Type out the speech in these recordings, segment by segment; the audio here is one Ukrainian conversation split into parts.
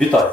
Вітаю!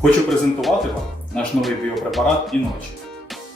Хочу презентувати вам наш новий біопрепарат іночі,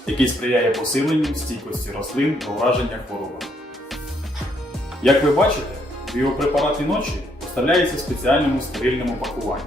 який сприяє посиленню стійкості рослин до ураження хворобами. Як ви бачите, біопрепарат іночі поставляється в спеціальному стерильному пакуванні.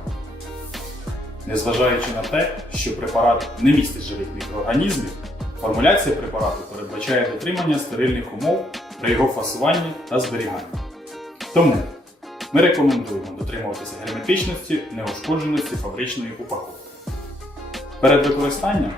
Незважаючи на те, що препарат не містить живих мікроорганізмів, формуляція препарату передбачає дотримання стерильних умов при його фасуванні та зберіганні. Тому ми рекомендуємо дотримуватися герметичності, неушкодженості фабричної упаковки. Перед використанням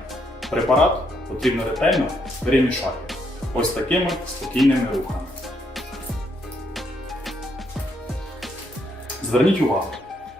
препарат потрібно ретельно перемішати ось такими спокійними рухами. Зверніть увагу,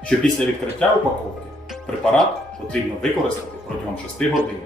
що після відкриття упаковки препарат потрібно використати протягом 6 годин,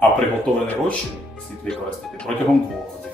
а приготовлений розчин слід використати протягом 2 годин.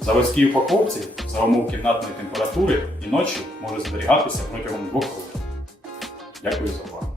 Заводській упаковці за умов кімнатної температури і ночі може зберігатися протягом двох років. Дякую за увагу.